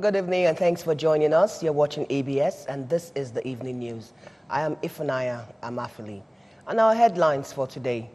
Good evening and thanks for joining us. You're watching ABS and this is the evening news. I am Ifunaya Amafili. And our headlines for today.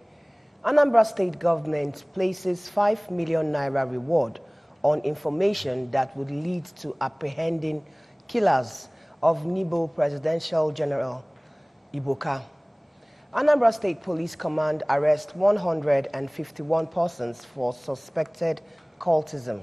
Anambra State government places 5 million naira reward on information that would lead to apprehending killers of Nimo Presidential General Iboka. Anambra State Police Command arrest 151 persons for suspected cultism.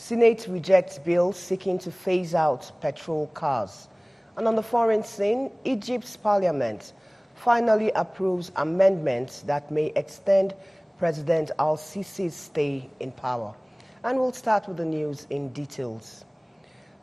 Senate rejects bill seeking to phase out petrol cars. And on the foreign scene, Egypt's parliament finally approves amendments that may extend President Al Sisi's stay in power. And we'll start with the news in details.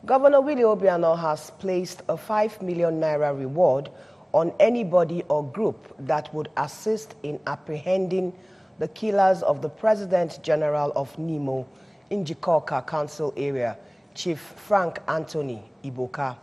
Governor Willie Obiano has placed a 5 million naira reward on anybody or group that would assist in apprehending the killers of the President General of Nimo in Njikoka Council area, Chief Frank Anthony Iboka.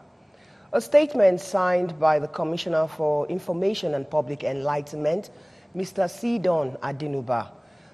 A statement signed by the Commissioner for Information and Public Enlightenment, Mr. C. Don Adinuba.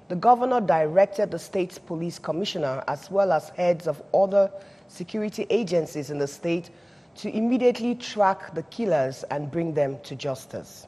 The governor directed the state's police commissioner as well as heads of other security agencies in the state to immediately track the killers and bring them to justice.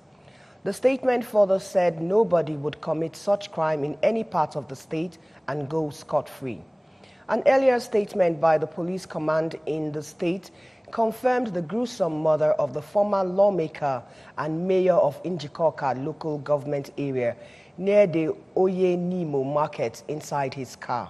The statement further said nobody would commit such crime in any part of the state and go scot free. An earlier statement by the police command in the state confirmed the gruesome murder of the former lawmaker and mayor of Njikoka local government area near the Oye Nimo market inside his car.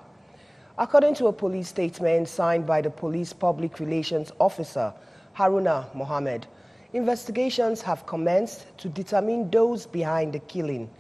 According to a police statement signed by the police public relations officer, Haruna Mohammed, investigations have commenced to determine those behind the killing,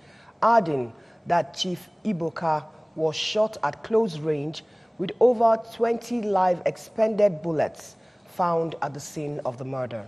adding that Chief Iboka was shot at close range with over 20 live expended bullets found at the scene of the murder.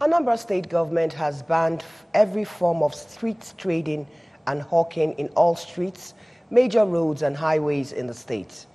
Anambra state government has banned every form of street trading and hawking in all streets, major roads and highways in the state.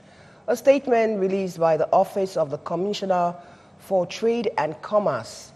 A statement released by the Office of the Commissioner for Trade and Commerce,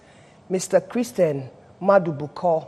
Mr. Christian Madubuko,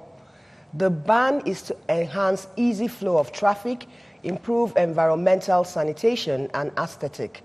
the ban is to enhance easy flow of traffic improve environmental sanitation and aesthetic.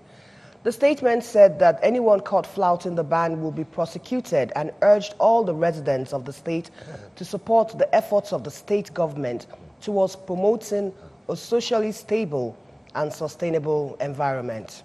The statement said that anyone caught flouting the ban will be prosecuted and urged all the residents of the state to support the efforts of the state government towards promoting a socially stable and sustainable environment.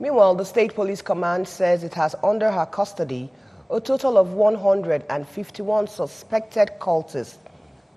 Meanwhile, the State Police Command says it has under her custody a total of 151 suspected cultists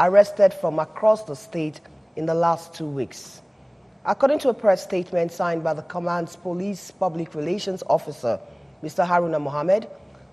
arrested from across the state in the last two weeks. According to a press statement signed by the command's police public relations officer, Mr. Haruna Mohammed,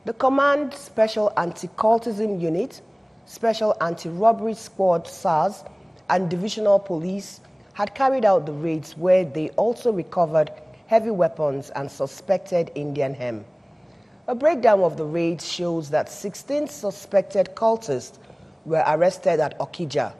the command special anti-cultism unit, special anti-robbery squad SARS, and divisional police had carried out the raids where they also recovered heavy weapons and suspected Indian hemp. A breakdown of the raids shows that 16 suspected cultists were arrested at Okija,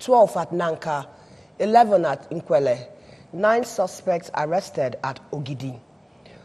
12 at Nanka, 11 at Nkwele, 9 suspects arrested at Ogidi.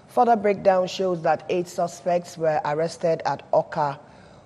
Further breakdown shows that 8 suspects were arrested at Awka,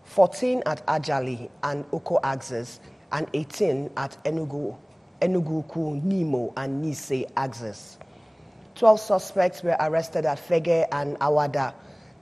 14 at Ajali and Oko Axis, and 18 at Enugu, Enuguku, Nimo, and Nise Axis. 12 suspects were arrested at Fegge and Awada,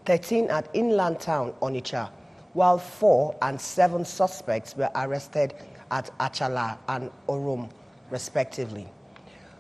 13 at Inland Town, Onitsha, while four and seven suspects were arrested at Achalla and Orum, respectively.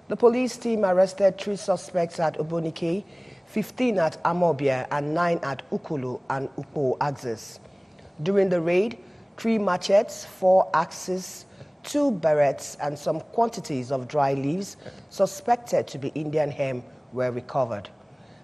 The police team arrested three suspects at Obonike, 15 at Amobia, and 9 at Ukulu and Upo axis. During the raid, three machetes, four axes, two berets, and some quantities of dry leaves suspected to be Indian hemp were recovered.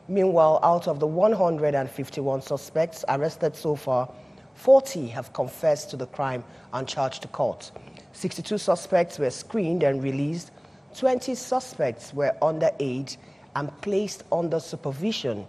Meanwhile, out of the 151 suspects arrested so far, 40 have confessed to the crime and charged to court. 62 suspects were screened and released. 20 suspects were under underage and placed under supervision,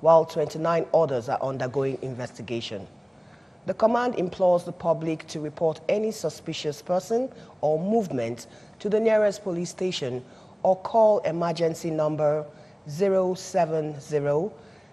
while 29 others are undergoing investigation. The command implores the public to report any suspicious person or movement to the nearest police station or call emergency number 070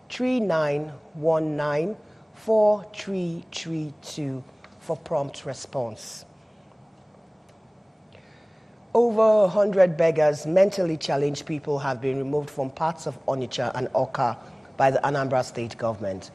3919 4332 for prompt response. Over 100 beggars, mentally challenged people have been removed from parts of Onitsha and Awka by the Anambra state government.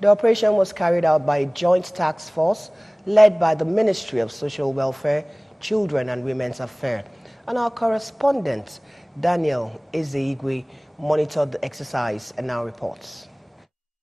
The operation was carried out by a joint task force led by the Ministry of Social Welfare, Children and Women's Affairs. And our correspondent, Daniel Ezeigwe, monitored the exercise and now reports.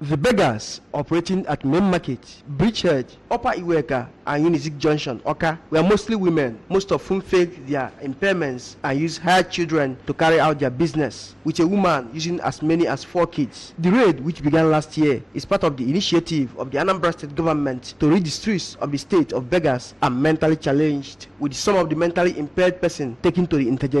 The beggars operating at Main Market, Bridgehead, Upper Iweka, and Unizik Junction, Awka, were mostly women, most of whom faked their impairments and used hired children to carry out their business, with a woman using as many as four kids. The raid, which began last year, is part of the initiative of the Anambra State government to rid the streets of the state of beggars and mentally challenged, with some of the mentally impaired persons taken to the Integer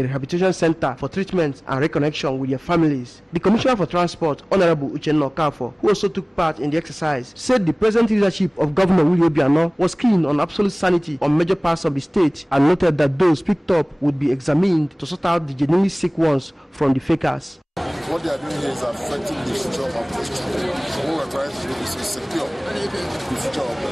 Rehabilitation Center for treatment and reconnection with their families. The Commissioner for Transport, Honorable Uchenna Okafor, who also took part in the exercise, said the present leadership of Governor Willie Obiano was keen on absolute sanity on major parts of the state and noted that those picked up would be examined to sort out the genuinely sick ones from the fakers. What they are doing here is affecting the future of the children. What we're trying to do is to secure the future of the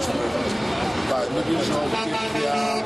children by making sure we take care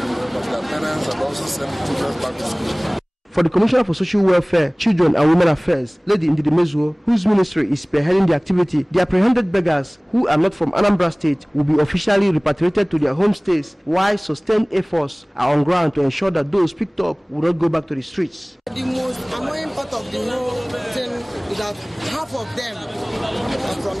of their parents and also send the children back to school. For the Commissioner for Social Welfare, Children and Women Affairs, Lady Ndidi Mezue, whose ministry is spearheading the activity, the apprehended beggars who are not from Anambra State will be officially repatriated to their home states, while sustained efforts are on ground to ensure that those picked up will not go back to the streets. The most annoying part of the whole thing is that half of them are from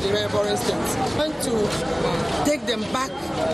the states. We want to take them back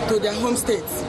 to their home states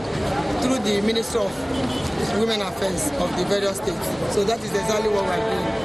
through the Ministry of Women Affairs of the various states. So that is exactly what we're doing.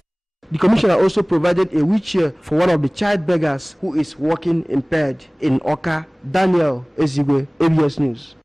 The commissioner also provided a wheelchair for one of the child beggars who is walking impaired in Awka, Daniel Ezeigwe, ABS News.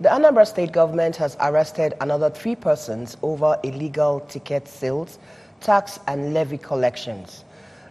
The Anambra state government has arrested another three persons over illegal ticket sales, tax and levy collections.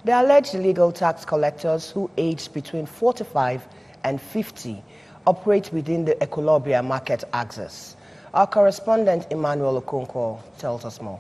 The alleged illegal tax collectors who aged between 45 and 50 operate within the Ekwulobia market access. Our correspondent Emmanuel Okonkwo tells us more.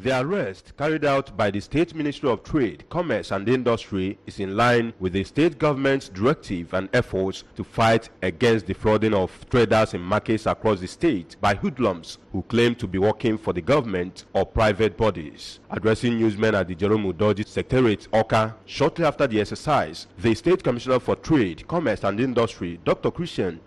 The arrest carried out by the State Ministry of Trade, Commerce and Industry is in line with the state government's directive and efforts to fight against the frauding of traders in markets across the state by hoodlums who claim to be working for the government or private bodies. Addressing newsmen at the Jerome Udoji Secretariat, Awka, shortly after the exercise, the State Commissioner for Trade, Commerce and Industry, Dr. Christian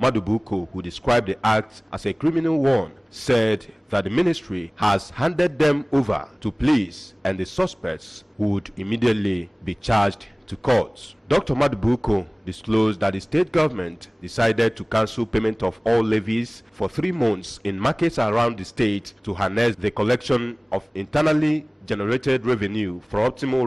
Madubuko, who described the act as a criminal one, said that the ministry has handed them over to police and the suspects would immediately be charged to court. Dr. Madubuko disclosed that the state government decided to cancel payment of all levies for three months in markets around the state to harness the collection of internally generated revenue for optimal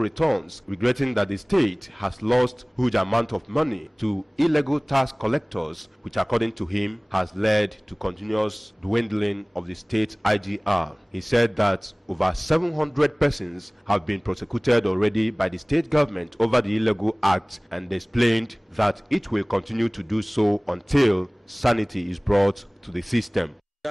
returns, regretting that the state has lost huge amount of money to illegal tax collectors, which according to him has led to continuous dwindling of the state IGR. He said that over 700 persons have been prosecuted already by the state government over the illegal act and explained that it will continue to do so until sanity is brought to the system. They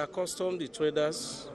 accustom the traders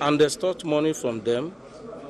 and they extort money from them.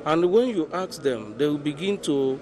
And when you ask them, they will begin to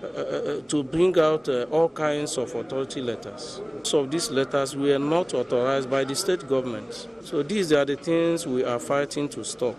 uh, uh, to bring out uh, all kinds of authority letters. So these letters were not authorized by the state government. So these are the things we are fighting to stop.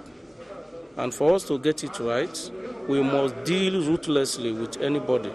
And for us to get it right, we must deal ruthlessly with anybody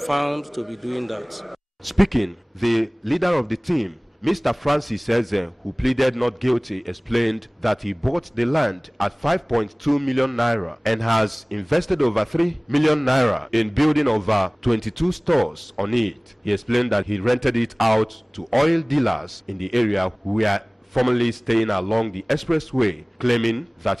found to be doing that. Speaking, the leader of the team Mr. Francis Eze, who pleaded not guilty, explained that he bought the land at 5.2 million naira and has invested over 3 million naira in building over 22 stores on it. He explained that he rented it out to oil dealers in the area who were formerly staying along the expressway, claiming that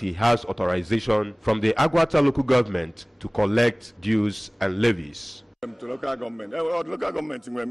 he has authorization from the Aguata local government to collect dues and levies. To local government. Eh, ọ local government nwere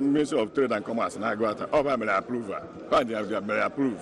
ministry of trade and commerce na agụata ọ bụ mere approve ọ dị mere approve?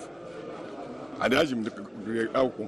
Adịghị m akwụkwọ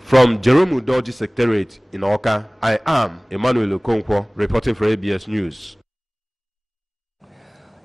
From Jerome Udoji Secretariat in Awka, I am Emmanuel Okonkwo reporting for ABS News.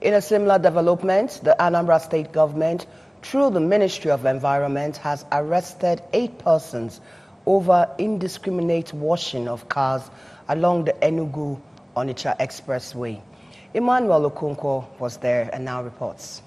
In a similar development, the Anambra State government, through the Ministry of Environment, has arrested eight persons over indiscriminate washing of cars along the Enugu Onitsha Expressway. Emmanuel Okonkwo was there and now reports.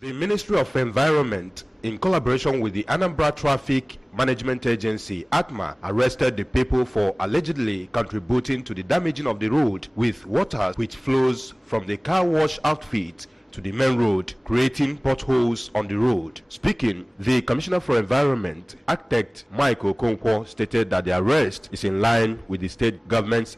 The Ministry of Environment, in collaboration with the Anambra Traffic Management Agency, ATMA, arrested the people for allegedly contributing to the damaging of the road with water which flows from the car wash outfit to the main road, creating potholes on the road. Speaking, the Commissioner for Environment, Architect Michael Okonkwo, stated that the arrest is in line with the state government's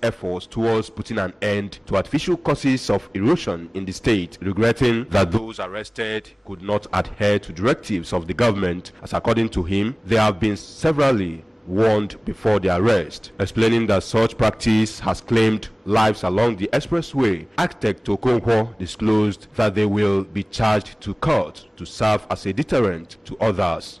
efforts towards putting an end to artificial causes of erosion in the state, regretting that those arrested could not adhere to directives of the government, as according to him, there have been severally warned before the arrest, explaining that such practice has claimed lives along the expressway. Architect Okonkwo disclosed that they will be charged to court to serve as a deterrent to others.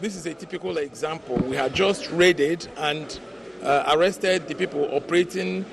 This is a typical example. We had just raided and uh, arrested the people operating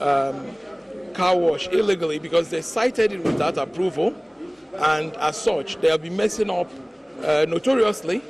um, car wash illegally because they cited it without approval, and as such, they have been messing up uh, notoriously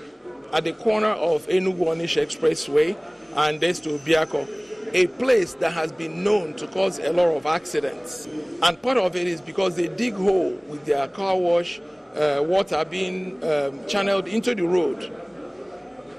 at the corner of Enugu Onish Expressway and this to Biako, a place that has been known to cause a lot of accidents. And part of it is because they dig hole with their car wash uh, water being um, channeled into the road.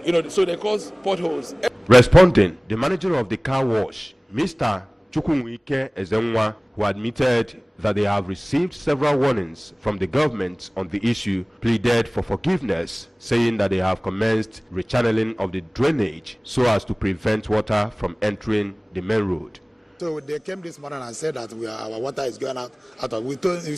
You know, so they cause potholes. Responding, the manager of the car wash, Mr. Chukwunwike Ezenwa, who admitted that they have received several warnings from the government on the issue, pleaded for forgiveness, saying that they have commenced rechanneling of the drainage so as to prevent water from entering the main road. So they came this morning and said that are, our water is going out. out we, told, we,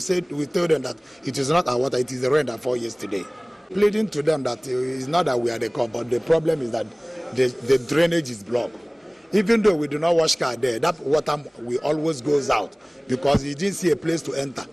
said, we told them that it is not our water, it is the rain that fell yesterday. Pleading to them that it's not that we are the cause, but the problem is that the, the drainage is blocked. Even though we do not wash car there, that water we always goes out because you didn't see a place to enter.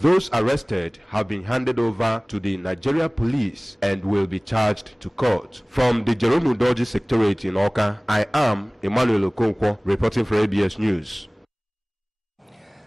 Those arrested have been handed over to the Nigeria police and will be charged to court. From the Jerome Udoji Secretariat in Awka, I am Emmanuel Okonkwo reporting for ABS News.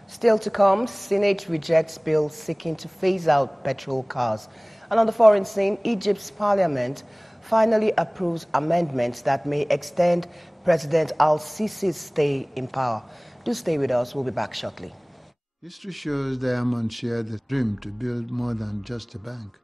Still to come, Senate rejects bill seeking to phase out petrol cars. And on the foreign scene, Egypt's parliament finally approves amendments that may extend President al-Sisi's stay in power. Do stay with us. We'll be back shortly. History shows Diamond shared the dream to build more than just a bank,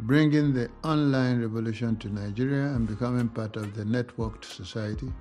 bringing the online revolution to Nigeria and becoming part of the networked society,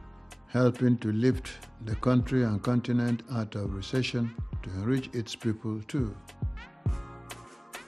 helping to lift the country and continent out of recession to enrich its people too.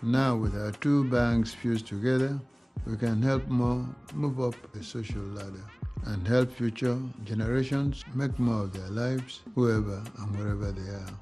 Now, with our two banks fused together, we can help more move up the social ladder and help future generations make more of their lives, whoever and wherever they are.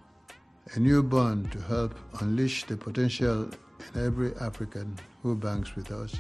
A new bond to help unleash the potential in every African who banks with us.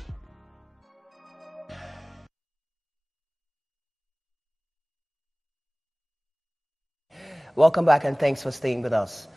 Welcome back and thanks for staying with us.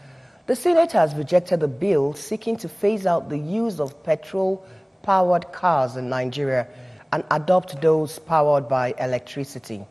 The Senate has rejected a bill seeking to phase out the use of petrol powered cars in Nigeria and adopt those powered by electricity.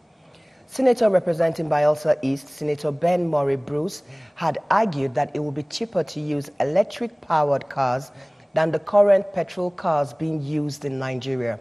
Senator representing Bayelsa East, Senator Ben Murray Bruce, had argued that it would be cheaper to use electric powered cars than the current petrol cars being used in Nigeria.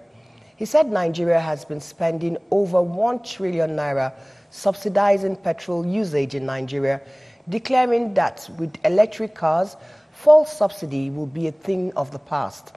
He said Nigeria has been spending over 1 trillion naira subsidizing petrol usage in Nigeria, declaring that with electric cars, full subsidy will be a thing of the past.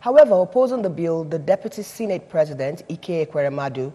However, opposing the bill, the Deputy Senate President, Ike Ekweremadu,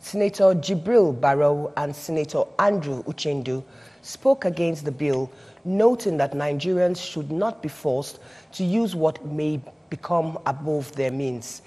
Senator Jibril Barrow, and Senator Andrew Uchendu spoke against the bill, noting that Nigerians should not be forced to use what may become above their means.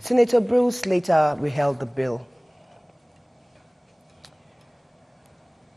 Senator Bruce later withheld the bill.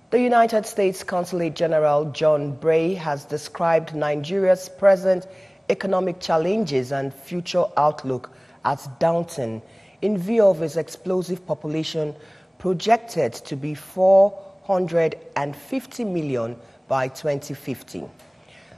The United States Consulate General John Bray has described Nigeria's present economic challenges and future outlook at daunting in view of its explosive population projected to be 450 million by 2050.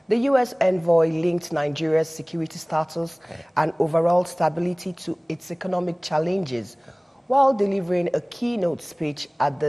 The U.S. envoy linked Nigeria's security status and overall stability to its economic challenges while delivering a keynote speech at the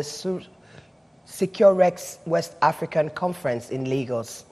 Securex West African Conference in Lagos.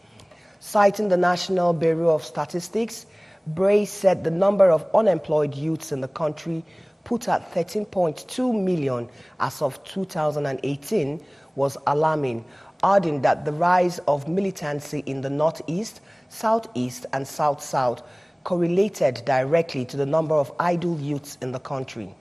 Citing the National Bureau of Statistics, Bray said the number of unemployed youths in the country put at 13.2 million as of 2018 was alarming, adding that the rise of militancy in the northeast, southeast, and south south correlated directly to the number of idle youths in the country.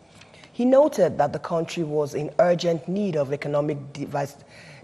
He noted that the country was in urgent need of economic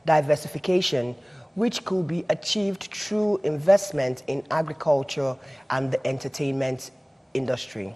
diversification, which could be achieved through investment in agriculture and the entertainment industry.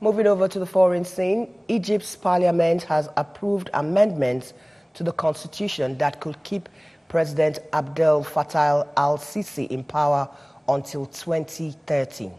Moving over to the foreign scene, Egypt's parliament has approved amendments to the constitution that could keep President Abdel Fattah al-Sisi in power until 2030.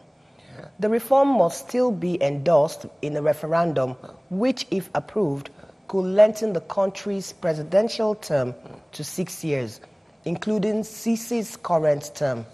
The reform must still be endorsed in a referendum, which, if approved, could lengthen the country's presidential term to six years, including Sisi's current term.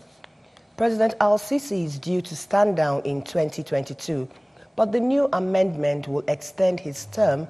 President al Sisi is due to stand down in 2022 but the new amendment will extend his term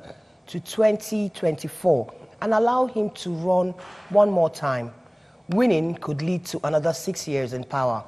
to 2024 and allow him to run one more time. Winning could lead to another six years in power.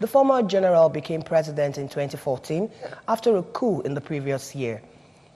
The former general became president in 2014 after a coup in the previous year.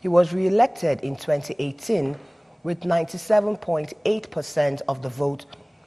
He was re elected in 2018 with 97.8% of the vote,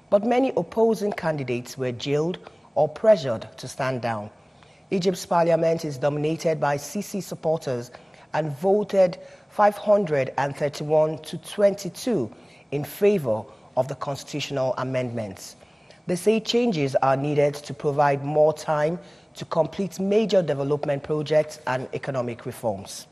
but many opposing candidates were jailed or pressured to stand down. Egypt's parliament is dominated by Sisi supporters and voted 531 to 22 in favor of the constitutional amendments. They say changes are needed to provide more time to complete major development projects and economic reforms.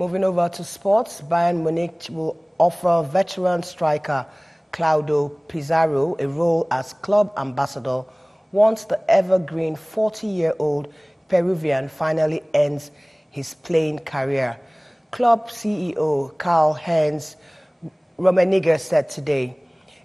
Moving over to sports, Bayern Munich will offer veteran striker Claudio Pizarro a role as club ambassador once the evergreen 40 year old Peruvian finally ends his playing career. Club CEO Karl Heinz Rummenigge said today.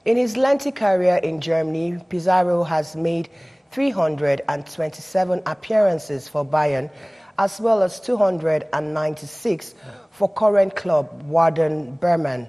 In his lengthy career in Germany, Pizarro has made 327 appearances for Bayern, as well as 296 for current club Werder Bremen.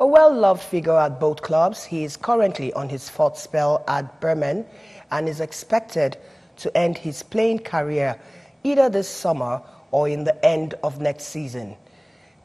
A well loved figure at both clubs, he is currently on his fourth spell at Bremen and is expected to end his playing career either this summer or in the end of next season.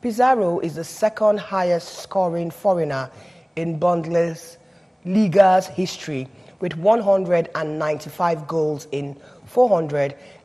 Pizarro is the second highest scoring foreigner in Bundesliga's history with 195 goals in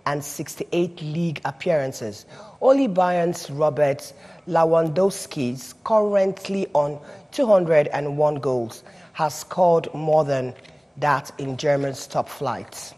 468 league appearances. Only Bayern's Robert Lewandowski, currently on 201 goals, has scored more than that in Germany's top flight.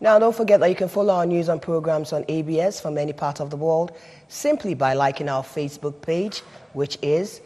Now, don't forget that you can follow our news and programs on ABS from any part of the world simply by liking our Facebook page, which is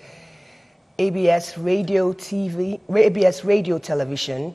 ABS Radio TV, ABS Radio Television,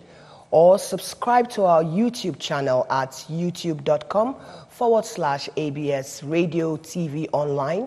or subscribe to our YouTube channel at youtube.com forward slash ABS Radio TV Online.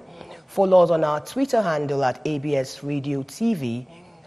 Follow us on our Twitter handle at ABS Radio TV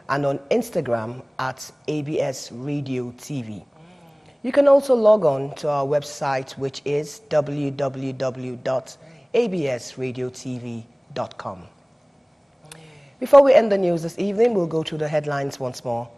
and on Instagram at ABS Radio TV. You can also log on to our website, which is www.absradiotv.com. Before we end the news this evening, we'll go to the headlines once more.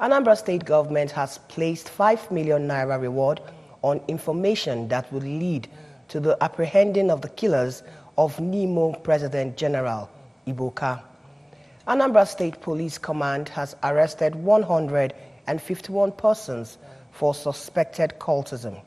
Anambra State government has placed 5 million naira reward on information that would lead to the apprehending of the killers of Nimo President General Iboka. Anambra State Police Command has arrested 151 persons for suspected cultism.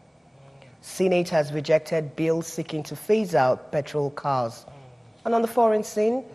Senate has rejected bill seeking to phase out petrol cars. And on the foreign scene,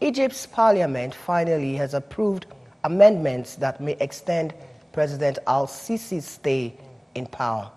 Egypt's parliament finally has approved amendments that may extend President al Sisi's stay in power.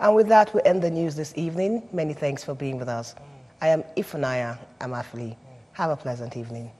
And with that, we end the news this evening. Many thanks for being with us. I am Ifunaya Amafili. Have a pleasant evening.